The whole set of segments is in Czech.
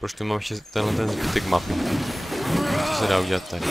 Proč tu mám ještě tenhle ten zbytek mapy? Co se dá udělat tady?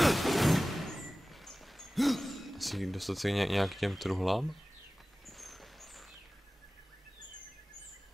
Asi dostat se nějak, těm truhlám?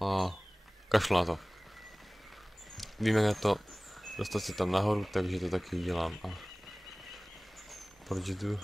A kašlu na to. Vím jak na to dostat se tam nahoru, takže to taky udělám. A proč je tu...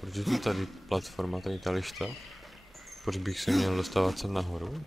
Proč je tu tady platforma, tady ta lišta? Proč bych se měl dostávat sem nahoru?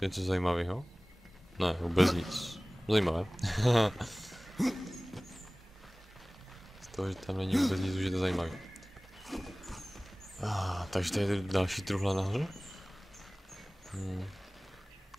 Něco zajímavého? Ne, vůbec nic. Zajímavé. Z toho, že tam není vůbec nic, už je to zajímavé. Ah, takže tady je další truhla nahoře? Hmm.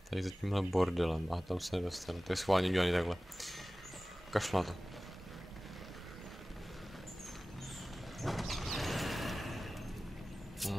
Tady za tímhle bordelem. A tam se nedostanu. To je schválně udělaný takhle. Kašla to.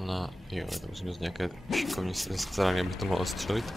No, jo, to musíme z nějaké šikovní strany, aby to mohl ostřelit.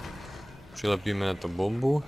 Přilepíme na to bombu.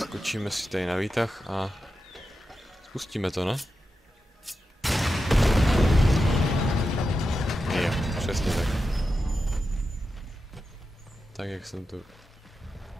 Skočíme si tady na výtah a spustíme to, ne? Jo, přesně tak. Tak jak jsem to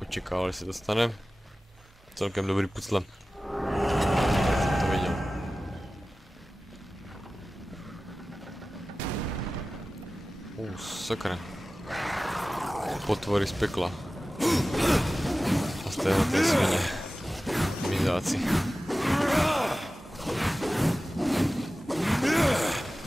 očekával, že se dostane. Celkem dobrý pucle. Sakra. Potvory z pekla. Z téhle té svině. Mizáci.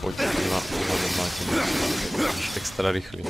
Pojď, tyhle, tyhle domátím. Když extra rychlý.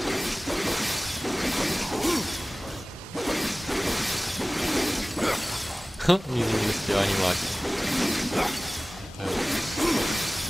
Mi nestěla ani mlátit.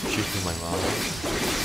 Všichni mají málo.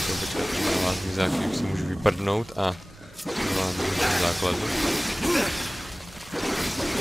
To počkat, na vás mizáky, si můžu vyprdnout a Dělám základu.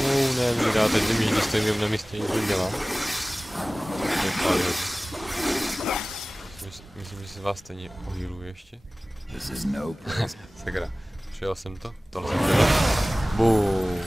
Oh, ne, mi dáte zemí, že stojím na místě, nic nedělám. Myslím, že se vás stejně ohýluji ještě. Sakra, přijel jsem to, tohle jsem dělal. Boom.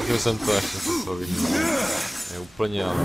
Viděl jsem to, až jsem se to viděl. Ne úplně, ale...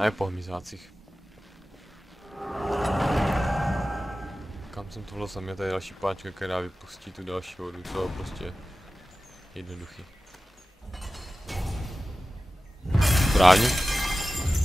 A je po hmyzácích. Kam jsem to vlezl? Je tady další páčka, která vypustí tu další vodu, to je prostě jednoduchý. Správně?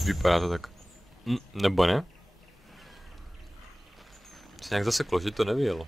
Vypadá to tak. Hm, nebo ne? Se nějak zaseklo, že to nevyjelo.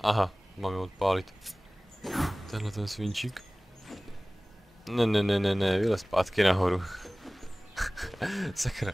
Aha, máme odpálit. Tenhle ten svinčík. Ne, ne, ne, ne, ne, vylez zpátky nahoru. Sakra.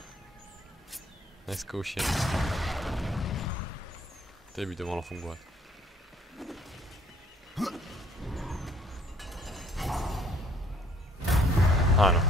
Neskouším. Teď by to mohlo fungovat. Ano.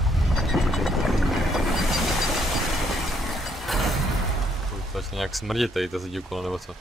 To začne nějak smrdět tady ta zdi okolo, nebo co?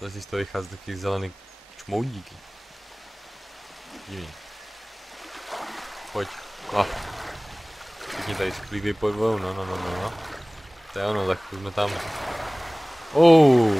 Začne z toho vycházet taky zelený čmoudíky. Divný. Pojď. Ah. Všichni tady sklíví pod vodou, no, no, no, no, no. To je ono, tak jsme tam. Oh,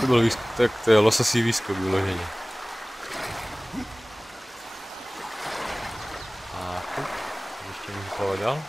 to byl výskok, tak to je lososí výskok vyloženě. A ještě můžu plavat dál?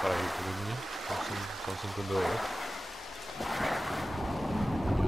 Pravděpodobně, tam jsem, tam jsem to byl.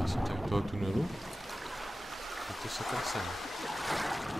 Já jsem tady toho tunelu. To sakra sem.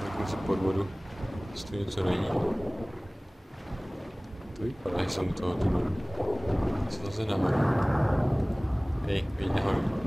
Mrknu si pod vodu, jestli něco není. To vypadá, že jsem toho tunelu. Se zase nahoru. Hej, vyjď nahoru.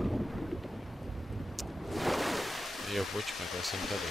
Jo, počkat, já jsem tady.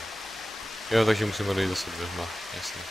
Jo, takže musím odejít zase dveřma, jasně.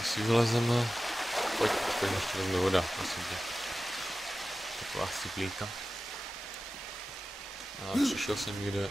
Asi vylezeme. Pojď, pojď ještě vezme voda, prosím tě. Taková ciplíka. A přišel jsem někde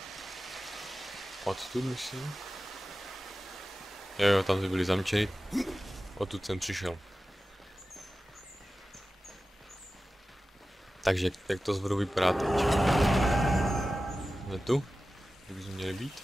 odtud, myslím. Jo, jo, tam byli zamčeni. Odtud jsem přišel. Takže jak to zvodu vypadá teď? Jsme tu? Kde bychom měli být?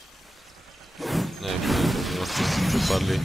Ne, ještě vlastně si přepadli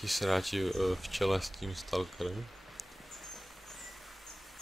ti sráči eh, v čele s tím stalkerem.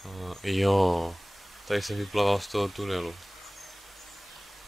Uh, jo, tady jsem vyplaval z toho tunelu.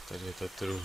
Tady je ta truhla.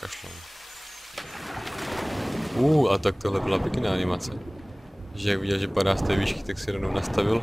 Kašlem. Uh, a tak tohle byla pěkná animace. Že jak viděl, že padá z té výšky, tak si rovnou nastavil.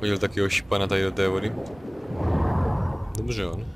Hodil taky šipana tady do té vody. Dobře on.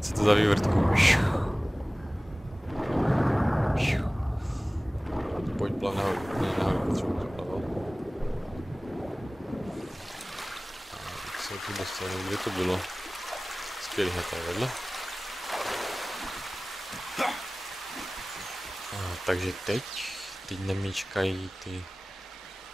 Co to za vývrtku? Pojď plav nahoru, ne nahoru, potřebuji to plaval. Jak kde to bylo? Skvělý tady vedle. A, takže teď, teď čekají ty,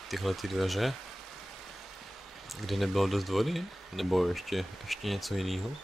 tyhle ty dveře, kde nebylo dost vody, nebo ještě, ještě něco jiného.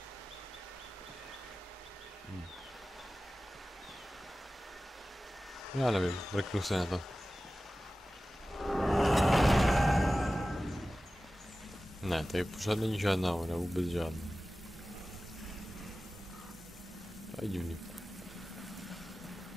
Hmm. Já nevím, mrknu se na to. Ne, tady pořád není žádná voda, vůbec žádná. To je divný.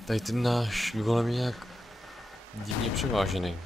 Tady ten náš golem je nějak divně převážený.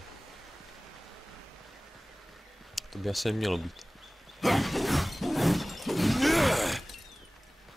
To by asi nemělo být.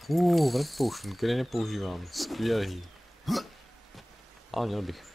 Uuu, uh, potion, který nepoužívám. Skvělý. Ale měl bych.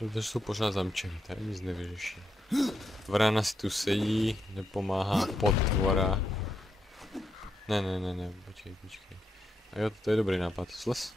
Tyhle jsou pořád zamčený, tady nic nevyřeší. Vrana si tu sedí, nepomáhá potvora. Ne, ne, ne, ne, počkej, počkej. A jo, to je dobrý nápad, slez.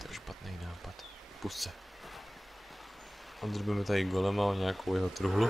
To je špatný nápad. Pust se. Odrobíme tady golema o nějakou jeho truhlu.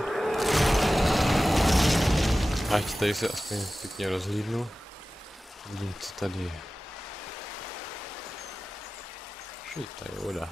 Ať tady se aspoň pěkně rozhlídnu. Vidím, co tady je. Šit, tady je voda.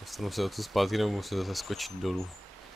Dostanu se o tu zpátky nebo musím zase skočit dolů.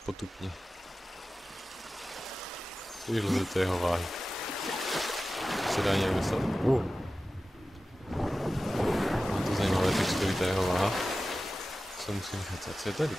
Potupně. Což lze to jeho váhy. Se dá nějak dostat? Uh. Má to zajímavé textury, ta jeho váha. Co musím nechat? Co je tady?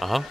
Aha.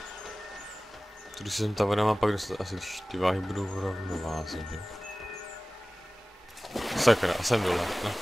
Když jsem ta voda má pak dostat, asi když ty váhy budou v rovnováze, že? Sakra, a jsem dole, no.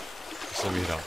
Jsem vyhrál.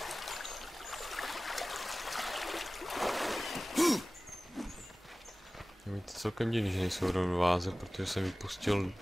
Je mi to celkem divný, že nejsou rovnováze, protože jsem vypustil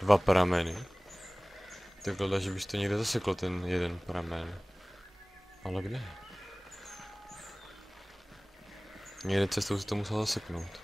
dva prameny. Tak vypadá, že bys to někde zasekl ten jeden pramen. Ale kde? Někde cestou si to musel zaseknout.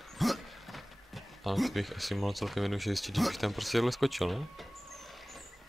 Ale to bych asi mohl celkem jednoduše zjistit, že bych tam prostě takhle skočil, ne?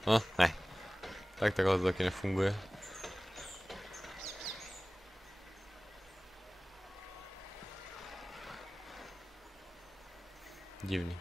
No, ne. Tak takhle to taky nefunguje. Divný.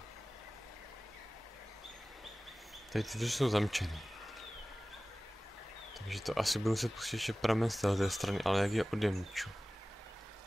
Tady ty dveře jsou zamčené. Takže to asi budu se pustit ještě pramen z té strany, ale jak je odemču?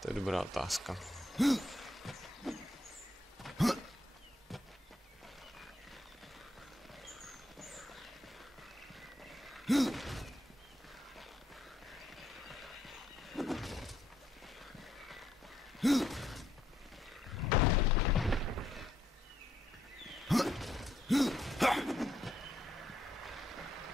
To je dobrá otázka.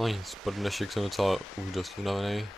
No nic, pro dnešek jsem docela už dost unavený.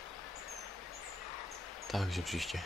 Takže příště.